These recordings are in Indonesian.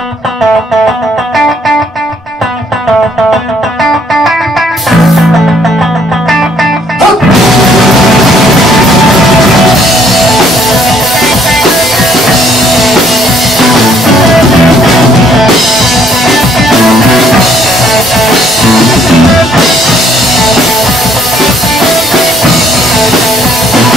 Thank you.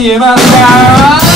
see you, mascara.